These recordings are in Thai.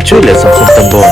ย์ช่วยเหลือสังคมตำบล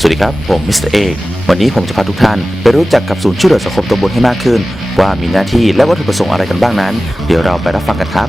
สวัสดีครับ ผมมิสเตอร์เอกวันนี้ผมจะพาทุกท่านไปรู้จักกับศูนย์ช่วยเหลือสังคมตำบลให้มากขึ้น ว่ามีหน้าที่และวัตถุประสงค์อะไรกันบ้างนั้น เดี๋ยวเราไปรับฟังกันครับ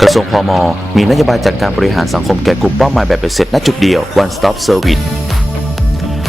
กระทรวงพม มีนโยบายจัดการบริหารสังคมแก่กลุ่มเป้าหมายแบบเป็นเสร็จณจุดเดียว one stop service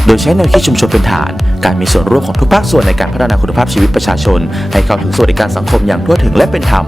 โดยใช้แนวคิดชุมชนเป็นฐาน การมีส่วนร่วมของทุกภาคส่วนในการพัฒนาคุณภาพชีวิตประชาชน ให้เข้าถึงสวัสดิการสังคมอย่างทั่วถึงและเป็นธรรม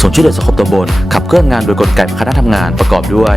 ส่วนช่วยเหลือสังคมตำบลขับเคลื่อนงานโดยกลไกคณะทำงานประกอบด้วย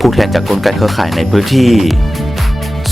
ผู้แทนจากกลไกเครือข่ายในพื้นที่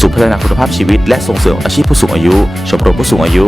ศูนย์พัฒนาคุณภาพชีวิต และส่งเสริมอาชีพผู้สูงอายุ ชมรมผู้สูงอายุ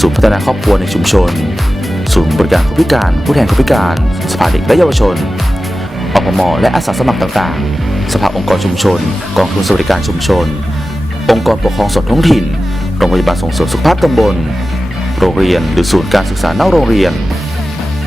ศูนย์พัฒนาครอบครัวในชุมชน ศูนย์บริการคนพิการ ผู้แทนคนพิการ สภาเด็กและเยาวชนอปมและอาสาสมัครต่างๆ สภาองค์กรชุมชน กองทุนสวัสดิการชุมชน องค์กรปกครองส่วนท้องถิ่น โรงพยาบาลส่งเสริมสุขภาพตำบล โรงเรียนหรือศูนย์การศึกษานอกโรงเรียน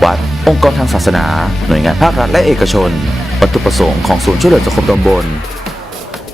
วัด องค์กรทางศาสนา หน่วยงานภาครัฐและเอกชน วัตถุประสงค์ของศูนย์ช่วยเหลือสังคมตำบล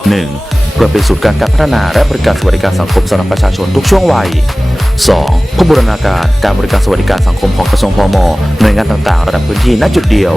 1. เพื่อเป็นศูนย์กลางการพัฒนาและบริการสวัสดิการสังคมสำหรับประชาชนทุกช่วงวัย 2. ผู้บูรณาการการบริการสวัสดิการสังคมของกระทรวงพมหน่วยงานต่างๆ ระดับพื้นที่ณจุดเดียว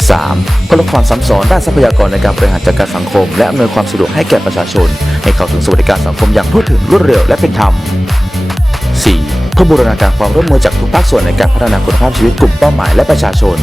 3. เพื่อลดความซ้ำซ้อนด้านทรัพยากรในการบริหารจัดการสังคม และอำนวยความสะดวกให้แก่ประชาชน ให้เข้าถึงสวัสดิการสังคมอย่างทั่วถึงรวดเร็วและเป็นธรรม 4. เพื่อบูรณาการความร่วมมือจากทุกภาคส่วนในการพัฒนาคุณภาพชีวิตกลุ่มเป้าหมายและประชาชน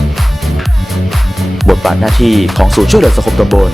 บทบาทหน้าที่ของศูนย์ช่วยเหลือสังคมตำบล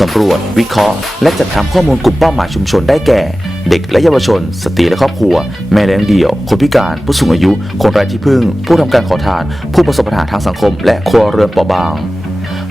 สำรวจ วิเคราะห์ และจัดทำข้อมูลกลุ่มเป้าหมายชุมชนได้แก่ เด็กและเยาวชน สตรีและครอบครัว แม่เลี้ยงเดี่ยว คนพิการ ผู้สูงอายุ คนไร้ที่พึ่ง ผู้ทำการขอทาน ผู้ประสบปัญหาทางสังคม และครัวเรือนเปราะบาง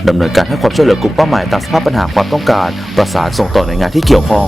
ดำเนินการให้ความช่วยเหลือกลุ่มเป้าหมายตามสภาพปัญหาความต้องการ ประสานส่งต่อหน่วยงานที่เกี่ยวข้อง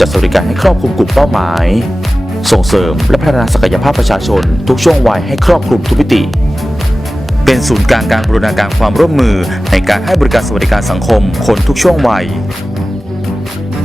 จัดสวัสดิการให้ครอบคลุมกลุ่มเป้าหมาย ส่งเสริมและพัฒนาศักยภาพประชาชน ทุกช่วงวัยให้ครอบคลุมทุกมิติเป็นศูนย์กลางการบูรณาการความร่วมมือในการให้บริการสวัสดิการสังคมคนทุกช่วงวัย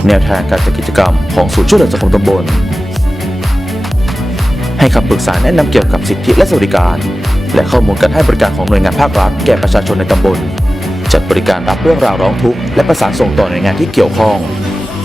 แนวทางการจัดกิจกรรมของศูนย์ช่วยเหลือสังคมตำบล ให้คำปรึกษาแนะนำเกี่ยวกับสิทธิและสวัสดิการ และข้อมูลการให้บริการของหน่วยงานภาครัฐแก่ประชาชนในตำบล จัดบริการรับเรื่องราวร้องทุกข์และประสานส่งต่อหน่วยงานที่เกี่ยวข้อง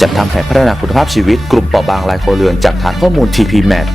จัดทำแผนพัฒนาคุณภาพชีวิตกลุ่มเปราะบางรายครัวเรือนจากฐานข้อมูล TPMAT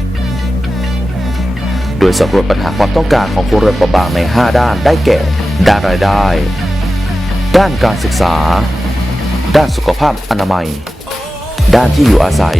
โดยสำรวจปัญหาความต้องการของครัวเรือนเปราะบางใน 5 ด้านได้แก่ ด้านรายได้ ด้านการศึกษา ด้านสุขภาพอนามัย ด้านที่อยู่อาศัย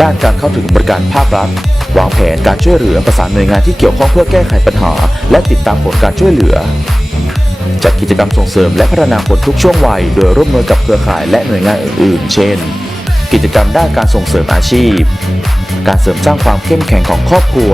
ด้านการเข้าถึงบริการภาครัฐวางแผนการช่วยเหลือประสานหน่วยงานที่เกี่ยวข้องเพื่อแก้ไขปัญหา และติดตามผลการช่วยเหลือ จัดกิจกรรมส่งเสริมและพัฒนาคนทุกช่วงวัย โดยร่วมมือกับเครือข่ายและหน่วยงานอื่นๆ เช่น กิจกรรมด้านการส่งเสริมอาชีพ การเสริมสร้างความเข้มแข็งของครอบครัว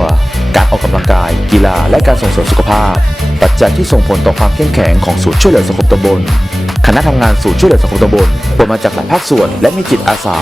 การออกกำลังกาย กีฬา และการส่งเสริมสุขภาพ ปัจจัยที่ส่งผลต่อความเข้มแข็งของศูนย์ช่วยเหลือสังคมตำบลคณะทำงานศูนย์ช่วยเหลือสังคมตำบลรวมมาจากหลายภาคส่วน และมีจิตอาสา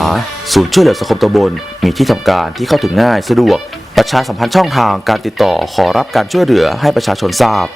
ศูนย์ช่วยเหลือสังคมตำบลมีที่ทำการที่เข้าถึงง่ายสะดวก ประชาสัมพันธ์ช่องทางการติดต่อขอรับการช่วยเหลือให้ประชาชนทราบ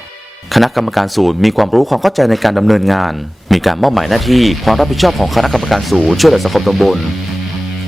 คณะกรรมการศูนย์มีความรู้ความเข้าใจในการดำเนินงาน มีการมอบหมายหน้าที่ความรับผิดชอบของคณะกรรมการศูนย์ช่วยเหลือสังคมตำบล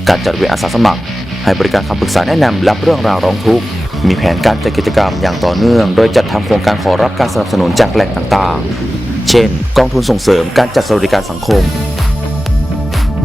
การจัดเวรอาสาสมัคร ให้บริการคำปรึกษาแนะนำรับเรื่องราวร้องทุกข์ มีแผนการจัดกิจกรรมอย่างต่อเนื่อง โดยจัดทำโครงการขอรับการสนับสนุนจากแหล่งต่างๆ เช่น กองทุนส่งเสริมการจัดสวัสดิการสังคม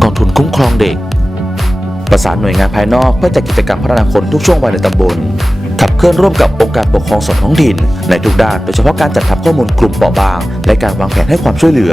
กองทุนคุ้มครองเด็ก ประสานหน่วยงานภายนอกเพื่อจัดกิจกรรมพัฒนาคนทุกช่วงวัยในตำบล ขับเคลื่อนร่วมกับองค์การปกครองส่วนท้องถิ่น ในทุกด้านโดยเฉพาะการจัดทำข้อมูลกลุ่มเปราะบาง และการวางแผนให้ความช่วยเหลือ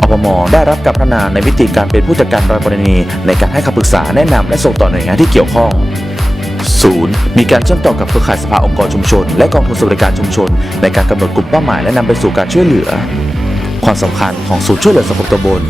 อปมได้รับการพัฒนาในวิธีการเป็นผู้จัดการรายกรณี ในการให้คำปรึกษาแนะนำและส่งต่อหน่วยงานที่เกี่ยวข้องศูนย์มีการเชื่อมต่อกับเครือข่ายสภาองค์กรชุมชน และกองทุนสวัสดิการชุมชน ในการกำหนดกลุ่มเป้าหมายและนำไปสู่การช่วยเหลือ ความสำคัญของศูนย์ช่วยเหลือสังคมตำบล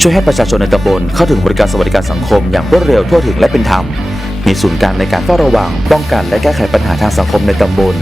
ช่วยให้ประชาชนในตำบลเข้าถึงบริการสวัสดิการสังคมอย่างรวดเร็วทั่วถึงและเป็นธรรม มีศูนย์กลางในการเฝ้าระวัง ป้องกันและแก้ไขปัญหาทางสังคมในตำบล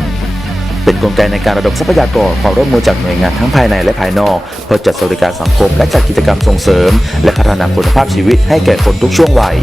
เป็นกลไกในการระดมทรัพยากรความร่วมมือจากหน่วยงานทั้งภายในและภายนอก เพื่อจัดสวัสดิการสังคม และจัดกิจกรรมส่งเสริม และพัฒนาคุณภาพชีวิตให้แก่คนทุกช่วงวัย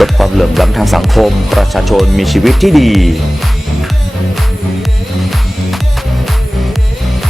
ลดความเหลื่อมล้ำทางสังคม ประชาชนมีชีวิตที่ดี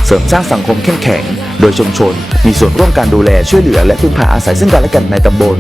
เสริมสร้างสังคมเข้มแข็ง โดยชุมชน มีส่วนร่วมการดูแลช่วยเหลือและพึ่งพาอาศัยซึ่งกันและกันในตำบล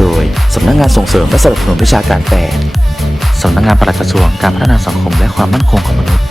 โดย สำนักงงานส่งเสริมและสนับสนุนวิชาการแพทย์สำนักงานปลัดกระทรวงการพัฒนาสังคมและความมั่นคงของมนุษย์